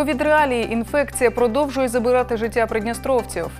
Ковід-реалії інфекція продовжує забирати життя придністровців.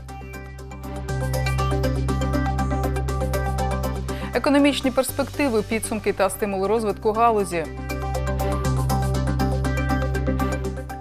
Економічні перспективи, підсумки та стимули розвитку галузі.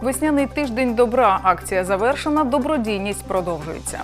Весняний тиждень добра. Акція завершена. Добродійність продовжується.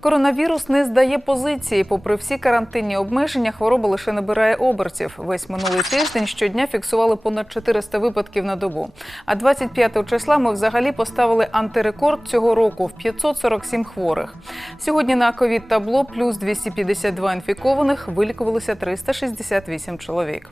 Коронавірус не здає позиції. Попри всі карантинні обмеження, хвороба лише набирає обертів. Весь минулий тиждень щодня фіксували понад 400 випадків на добу. А 25 числа ми взагалі поставили антирекорд цього року в 547 хворих. Сьогодні на ковід табло плюс 252 інфікованих, вилікувалися 368 чоловік.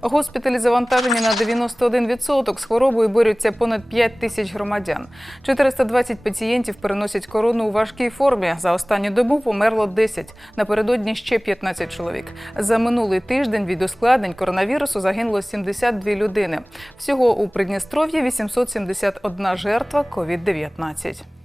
Госпіталі завантажені на 91%. З хворобою борються понад 5 тисяч громадян. 420 пацієнтів переносять корону у важкій формі. За останню добу померло 10. Напередодні ще 15 чоловік. За минулий тиждень від ускладнень коронавірусу загинуло 72 людини. Всього у Придністров'ї 871 жертва COVID-19.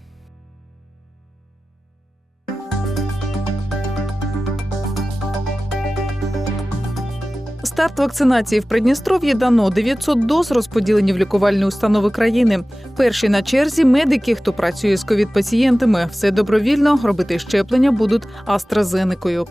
Старт вакцинації в Придністров'ї дано 900 доз розподілені в лікувальні установи країни. Перші на черзі медики, хто працює з ковід-пацієнтами. Все добровільно робити щеплення будуть AstraZeneca.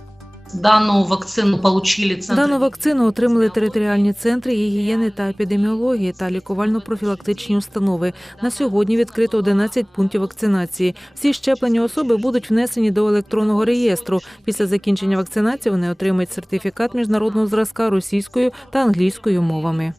Дану вакцину получили центри. Дану вакцину отримали територіальні центри гігієни та епідеміології та лікувально-профілактичні установи. На сьогодні відкрито 11 пунктів вакцинації. Всі щеплені особи будуть внесені до електронного реєстру. Після закінчення вакцинації вони отримають сертифікат міжнародного зразка російською та англійською мовами.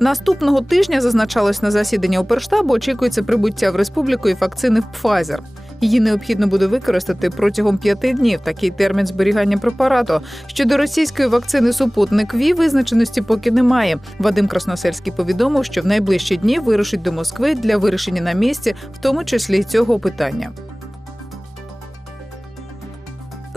Наступного тижня зазначалось на засіданні Оперштабу, очікується прибуття в республіку і вакцини Pfizer. Її необхідно буде використати протягом п'яти днів. Такий термін зберігання препарату. Щодо російської вакцини супутник ВІ визначеності поки немає. Вадим Красносельський повідомив, що в найближчі дні вирушить до Москви для вирішення на місці, в тому числі цього питання.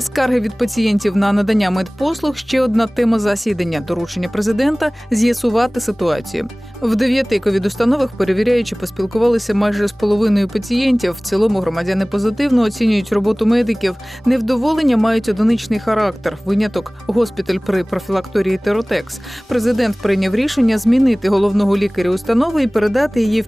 Скарги від пацієнтів на надання медпослуг ще одна тема засідання доручення президента з'ясувати ситуацію. В дев'яти ковід-установах перевіряючи поспілкувалися майже з половиною пацієнтів. В цілому громадяни позитивно оцінюють роботу медиків. Невдоволення мають одиничний характер. Виняток госпіталь при профілакторії Теротекс. Президент прийняв рішення змінити головного лікаря установи і передати її в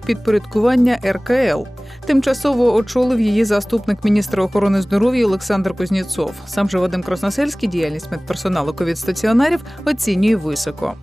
підпорядкування РКЛ. Тимчасово очолив її заступник міністра охорони здоров'я Олександр Кузнєцов. Сам же Вадим Красносельський діяльність медперсоналу ковід-стаціонарів оцінює високо.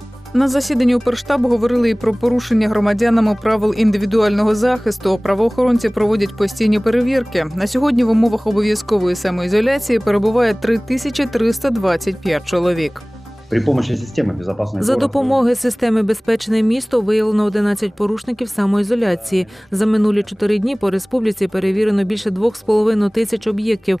На засіданні Уперштабу говорили і про порушення громадянами правил індивідуального захисту. Правоохоронці проводять постійні перевірки. На сьогодні в умовах обов'язкової самоізоляції перебуває 3325 чоловік. При помощи системы безопасности За допомогою системи Безпечне місто виявлено 11 порушників самоізоляції. За минулі чотири дні по республіці перевірено більше 2,5 тисяч об'єктів.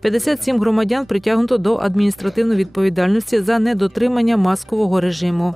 57 громадян притягнуто до адміністративної відповідальності за недотримання маскового режиму.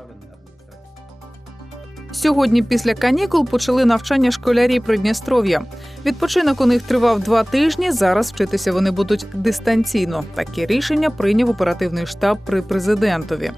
Сьогодні після канікул почали навчання школярі Придністров'я. Відпочинок у них тривав два тижні. Зараз вчитися вони будуть дистанційно. Таке рішення прийняв оперативний штаб при президентові.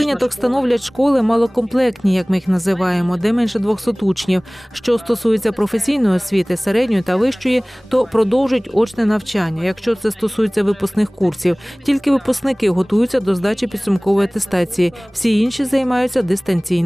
Виняток становлять школи малокомплектні, як ми їх називаємо, де менше 200 учнів. Що стосується професійної освіти, середньої та вищої, то продовжують очне навчання. Якщо це стосується випускних курсів, тільки випускники готуються до здачі підсумкової атестації. Всі інші займаються дистанційно.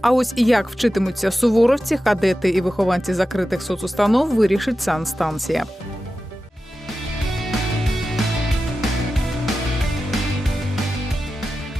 А ось як вчитимуться суворовці, кадети і вихованці закритих соцустанов, вирішить санстанція.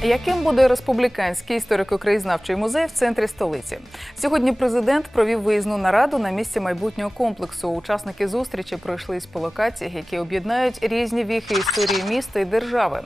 Яким буде республіканський історико-краєзнавчий музей в центрі столиці? Сьогодні президент провів виїзну нараду на місці майбутнього комплексу. Учасники зустрічі пройшлись по локаціях, які об'єднають різні віхи історії міста і держави.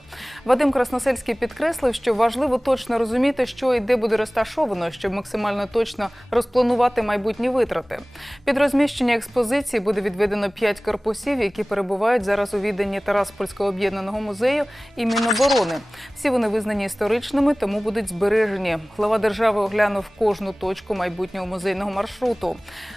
Вадим Красносельський підкреслив, що важливо точно розуміти, що і де буде розташовано, щоб максимально точно розпланувати майбутні витрати. Під розміщення експозиції буде відведено п'ять корпусів, які перебувають зараз у відданні Тараспольського об'єднаного музею і Міноборони. Всі вони визнані історичними, тому будуть збережені. Глава держави оглянув кожну точку майбутнього музейного маршруту.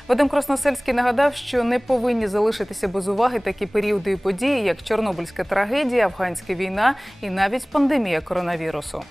Вадим Красносельський нагадав, що не повинні залишитися без уваги такі періоди і події, як Чорнобильська трагедія, афганська війна і навіть пандемія коронавірусу.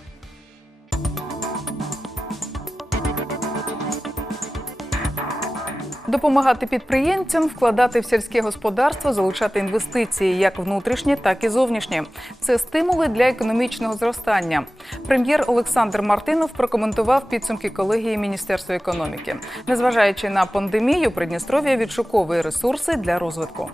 Допомагати підприємцям, вкладати в сільське господарство, залучати інвестиції, як внутрішні, так і зовнішні. Це стимули для економічного зростання. Прем'єр Олександр Мартинов прокоментував підсумки колегії Міністерства економіки. Незважаючи на пандемію, Придністров'я відшуковує ресурси для розвитку.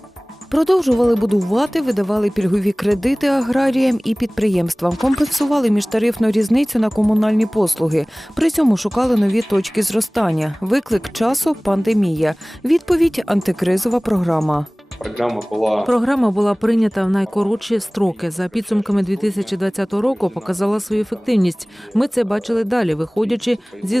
Продовжували будувати, видавали пільгові кредити аграріям і підприємствам, компенсували міжтарифну різницю на комунальні послуги. При цьому шукали нові точки зростання. Виклик часу пандемія. Відповідь антикризова програма. Програма була Програма була прийнята в найкоротші строки. За підсумками 2020 року показала свою ефективність. Ми це бачили далі, виходячи зі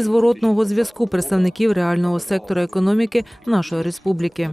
зворотного зв'язку представників реального сектора економіки нашої республіки.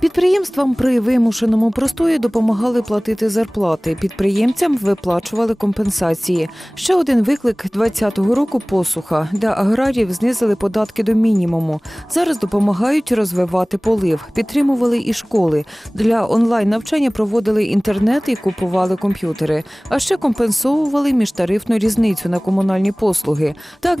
Підприємствам при вимушеному простої допомагали платити зарплати. Підприємцям виплачували компенсації. Ще один виклик 2020 року посуха, де аграріїв знизили податки до мінімуму. Зараз допомагають розвивати полив, підтримували і школи. Для онлайн навчання проводили інтернет і купували комп'ютери. А ще компенсовували міжтарифну різницю на комунальні послуги. Так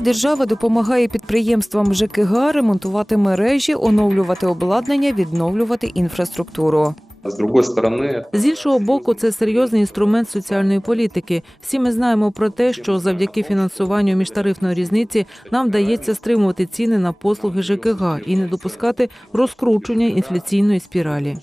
держава допомагає підприємствам ЖКГ ремонтувати мережі, оновлювати обладнання, відновлювати інфраструктуру. з другої сторони. З іншого боку, це серйозний інструмент соціальної політики. Всі ми знаємо про те, що завдяки фінансуванню міжтарифної різниці нам вдається стримувати ціни на послуги ЖКГ і не допускати розкручення інфляційної спіралі.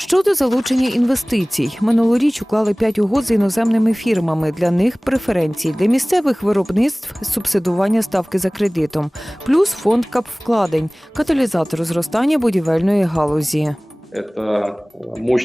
Щодо залучення інвестицій, минулоріч уклали п'ять угод з іноземними фірмами. Для них преференції для місцевих виробництв субсидування ставки за кредитом, плюс фонд капвкладень, каталізатор зростання будівельної галузі.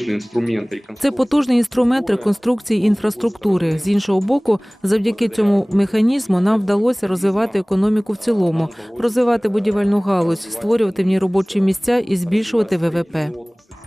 Інструмент. Це потужний інструмент реконструкції інфраструктури. З іншого боку, завдяки цьому механізму нам вдалося розвивати економіку в цілому, розвивати будівельну галузь, створювати в ній робочі місця і збільшувати ВВП.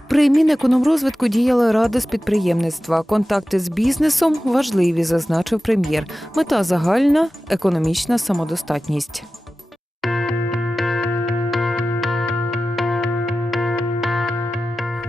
При Мінекономрозвитку діяла рада з підприємництва. Контакти з бізнесом важливі, зазначив прем'єр. Мета загальна економічна самодостатність.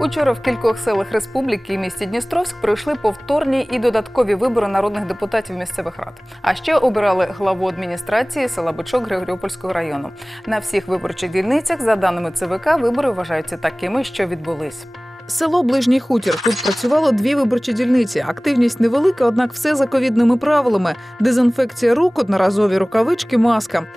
Учора в кількох селах республіки і місті Дністровськ пройшли повторні і додаткові вибори народних депутатів місцевих рад. А ще обирали главу адміністрації села Бичок Григоріопольського району. На всіх виборчих дільницях, за даними ЦВК, вибори вважаються такими, що відбулись. Село Ближній Хутір. Тут працювало дві виборчі дільниці. Активність невелика, однак все за ковідними правилами: дезінфекція рук, одноразові рукавички, маска.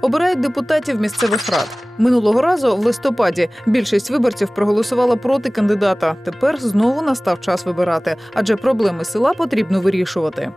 Обирають депутатів місцевих рад. Минулого разу, в листопаді, більшість виборців проголосувала проти кандидата. Тепер знову настав час вибирати, адже проблеми села потрібно вирішувати.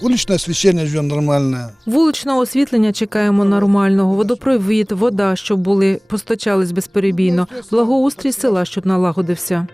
Уличное освещение живем нормальное. Вуличного освітлення чекаємо нормального, водопровід, вода, щоб були постачались безперебійно, благоустрій села, щоб налагодився.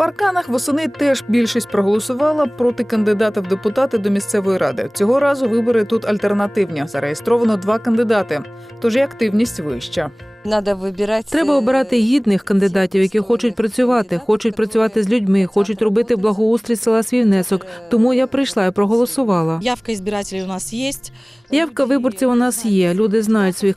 Парканах восени теж більшість проголосувала проти кандидата в депутати до місцевої ради. Цього разу вибори тут альтернативні. Зареєстровано два кандидати, тож і активність вища. Надо вибирати Треба обирати гідних кандидатів, які хочуть працювати, хочуть працювати з людьми, хочуть робити благоустрій села свій внесок. Тому я прийшла і проголосувала. Явка избирателей у нас есть. Явка виборців у нас є. Люди знають своїх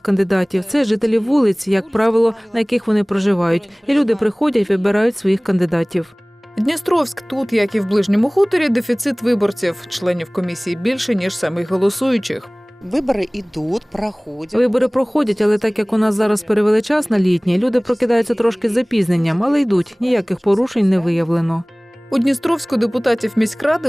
кандидатів. Це жителі вулиць, як правило, на яких вони проживають. І люди приходять, вибирають своїх кандидатів. Дністровськ тут, як і в ближньому хуторі, дефіцит виборців, членів комісії більше ніж самих голосуючих. Вибори йдуть, проходять. Вибори проходять, але так як у нас зараз перевели час на літнє, люди прокидаються трошки з запізненням, але йдуть. Ніяких порушень не виявлено. У Дністровську депутатів міськради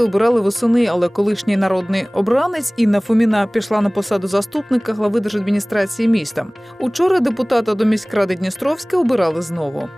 обирали восени, але колишній народний обранець Інна Фоміна пішла на посаду заступника глави держадміністрації міста. Учора депутата до міськради Дністровська обирали знову.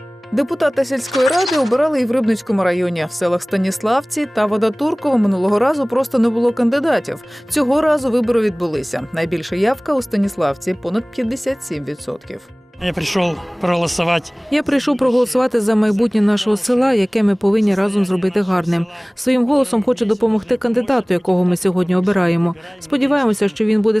Депутата сільської ради обирали і в Рибницькому районі. В селах Станіславці та Водотурково минулого разу просто не було кандидатів. Цього разу вибори відбулися. Найбільша явка у Станіславці понад 57%. Я прийшов проголосувати. Я прийшов проголосувати за майбутнє нашого села, яке ми повинні разом зробити гарним. Своїм голосом хочу допомогти кандидату, якого ми сьогодні обираємо. Сподіваємося, що він буде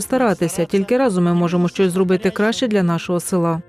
старатися. Тільки разом ми можемо щось зробити краще для нашого села.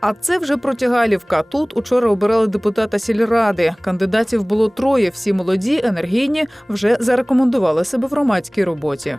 А це вже Протягалівка. Тут учора обирали депутата сільради. Кандидатів було троє. Всі молоді, енергійні, вже зарекомендували себе в громадській роботі.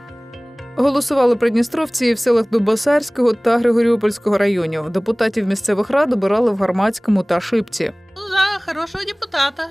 Голосували придністровці в селах Дубосарського та Григоріопольського районів. Депутатів місцевих рад обирали в Гарматському та Шипці. Ну, за хорошого депутата,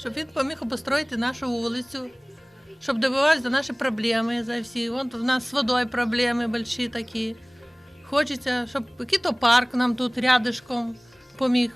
щоб він поміг обустроїти нашу вулицю, щоб добивався за наші проблеми за всі. Вон в нас з водою проблеми великі такі. Хочеться, щоб кітопарк нам тут рядишком поміг.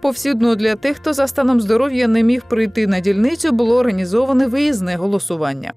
Повсюдно для тих, хто за станом здоров'я не міг прийти на дільницю, було організоване виїзне голосування.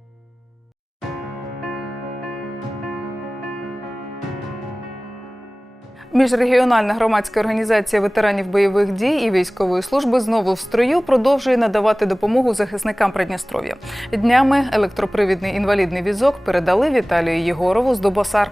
Міжрегіональна громадська організація ветеранів бойових дій і військової служби знову в строю продовжує надавати допомогу захисникам Придністров'я. Днями електропривідний інвалідний візок передали Віталію Єгорову з Дубосар.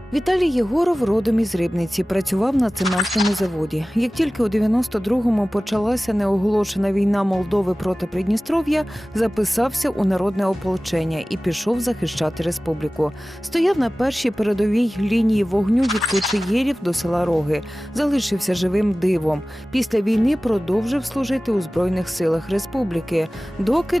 Віталій Єгоров родом із Рибниці, працював на цементному заводі. Як тільки у 92-му почалася неоголошена війна Молдови проти Придністров'я, записався у народне ополчення і пішов захищати республіку. Стояв на першій передовій лінії вогню від Кочеєрів до села Роги. Залишився живим дивом. Після війни продовжив служити у збройних силах республіки, доки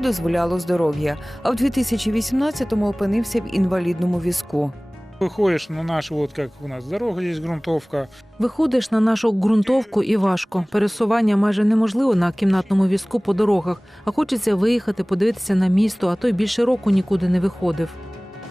дозволяло здоров'я. А в 2018-му опинився в інвалідному візку. Выходишь на нашу, вот как у нас дорога есть, грунтовка. Виходиш на нашу ґрунтовку і важко. Пересування майже неможливо на кімнатному візку по дорогах, а хочеться виїхати, подивитися на місто, а то й більше року нікуди не виходив.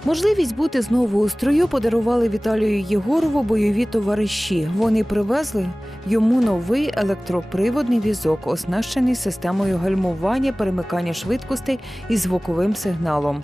Можливість бути знову у строю подарували Віталію Єгорову бойові товариші. Вони привезли йому новий електроприводний візок, оснащений системою гальмування, перемикання швидкостей і звуковим сигналом.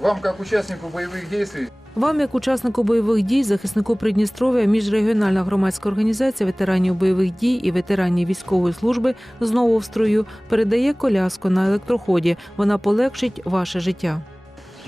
Вам, как участнику боевых действий, Вам, як учаснику бойових дій, захиснику Придністров'я, міжрегіональна громадська організація ветеранів бойових дій і ветеранів військової служби знову в строю передає коляску на електроході. Вона полегшить ваше життя.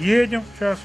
Едем сейчас.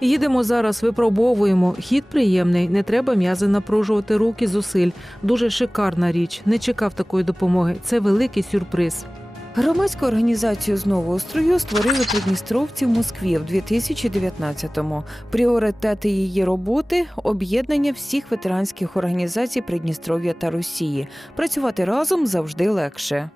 Їдемо зараз, випробовуємо. Хід приємний, не треба м'язи напружувати руки, зусиль. Дуже шикарна річ. Не чекав такої допомоги. Це великий сюрприз. Громадську організацію знову у строю створили придністровці в Москві в 2019-му. Пріоритети її роботи об'єднання всіх ветеранських організацій Придністров'я та Росії. Працювати разом завжди легше.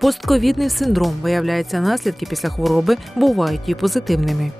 Постковідний синдром виявляється наслідки після хвороби, бувають і позитивними.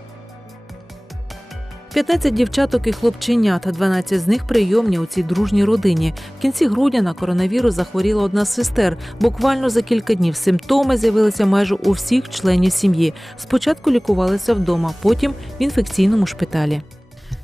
15 дівчаток і хлопченят, 12 з них прийомні у цій дружній родині. В кінці грудня на коронавірус захворіла одна з сестер. Буквально за кілька днів симптоми з'явилися майже у всіх членів сім'ї. Спочатку лікувалися вдома, потім в інфекційному шпиталі.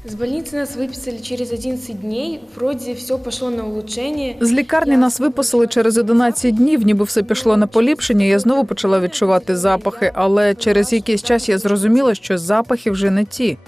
С больницы нас выписали через 11 дней. Вроде все пошло на улучшение. З лікарні нас виписали через 11 днів, ніби все пішло на поліпшення. Я знову почала відчувати запахи, але через якийсь час я зрозуміла, що запахи вже не ті.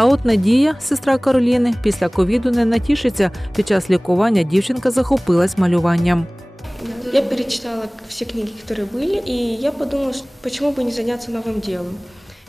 А от Надія, сестра Кароліни, після ковіду не натішиться. Під час лікування дівчинка захопилась малюванням. Я перечитала все книги, которые были, и я подумала, что почему бы не заняться новым делом.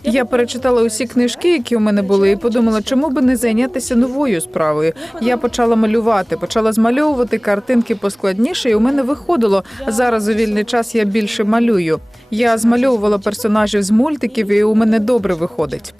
Я перечитала усі книжки, які у мене були, і подумала, чому би не зайнятися новою справою. Я почала малювати, почала змальовувати картинки поскладніше, і у мене виходило. Зараз у вільний час я більше малюю. Я змальовувала персонажів з мультиків, і у мене добре виходить.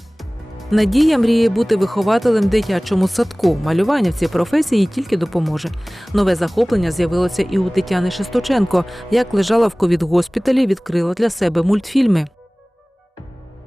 Надія мріє бути вихователем в дитячому садку. Малювання в цій професії їй тільки допоможе. Нове захоплення з'явилося і у Тетяни Шесточенко. Як лежала в ковід-госпіталі, відкрила для себе мультфільми.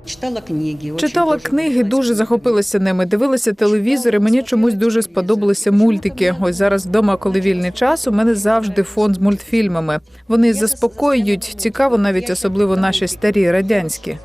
Читала книги. Читала книги, дуже захопилася ними. Дивилася телевізор, і мені чомусь дуже сподобалися мультики. Ось зараз вдома, коли вільний час, у мене завжди фон з мультфільмами. Вони заспокоюють, цікаво, навіть особливо наші старі радянські.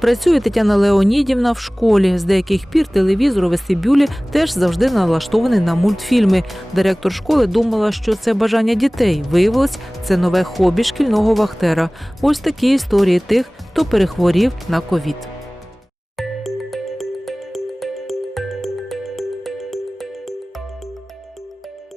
Працює Тетяна Леонідівна в школі. З деяких пір телевізор у вестибюлі теж завжди налаштований на мультфільми. Директор школи думала, що це бажання дітей. Виявилось, це нове хобі шкільного вахтера. Ось такі історії тих, хто перехворів на ковід.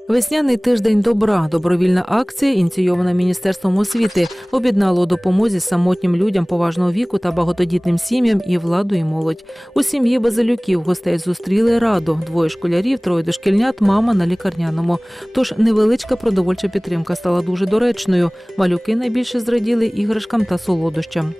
Весняний тиждень добра, добровільна акція, ініційована міністерством освіти, об'єднала у допомозі самотнім людям поважного віку та багатодітним сім'ям і владу і молодь. У сім'ї Базилюків гостей зустріли раду. Двоє школярів, троє дошкільнят, мама на лікарняному. Тож невеличка продовольча підтримка стала дуже доречною. Малюки найбільше зраділи іграшкам та солодощам.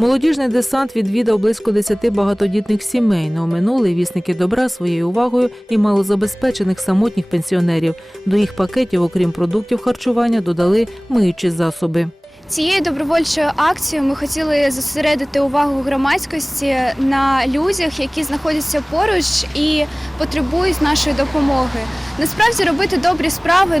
Молодіжний десант відвідав близько 10 багатодітних сімей. Не оминули вісники добра своєю увагою і малозабезпечених самотніх пенсіонерів. До їх пакетів, окрім продуктів харчування, додали миючі засоби. Цією добровольчою акцією ми хотіли зосередити увагу громадськості на людях, які знаходяться поруч і потребують нашої допомоги. Насправді робити добрі справи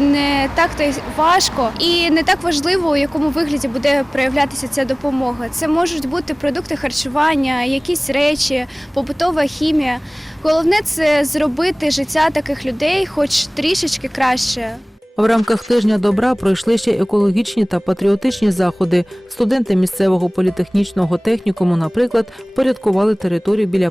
не так то й важко і не так важливо, у якому вигляді буде проявлятися ця допомога. Це можуть бути продукти харчування, якісь речі, побутова хімія. Головне це зробити життя таких людей, хоч трішечки краще. В рамках тижня добра пройшли ще екологічні та патріотичні заходи. Студенти місцевого політехнічного технікуму, наприклад, впорядкували територію біля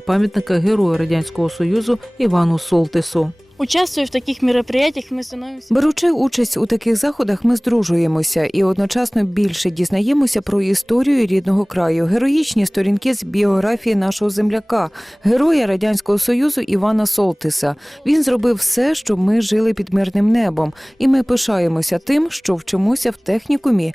пам'ятника Герою Радянського Союзу Івану Солтису. Участвую в таких мероприятиях, ми становимося Беручи участь у таких заходах, ми здружуємося і одночасно більше дізнаємося про історію рідного краю, героїчні сторінки з біографії нашого земляка, героя радянського союзу Івана Солтиса. Він зробив все, щоб ми жили під мирним небом, і ми пишаємося тим, що вчимося в технікумі,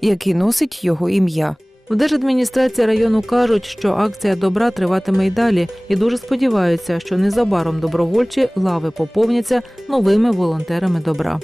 який носить його ім'я. В держадміністрації району кажуть, що акція добра триватиме й далі, і дуже сподіваються, що незабаром добровольчі лави поповняться новими волонтерами добра.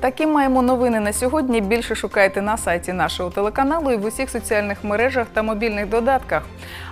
Такі маємо новини на сьогодні. Більше шукайте на сайті нашого телеканалу і в усіх соціальних мережах та мобільних додатках.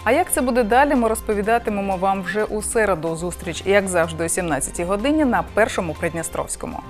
А як це буде далі, ми розповідатимемо вам вже у середу. Зустріч, як завжди, о 17-й годині на першому Придністровському.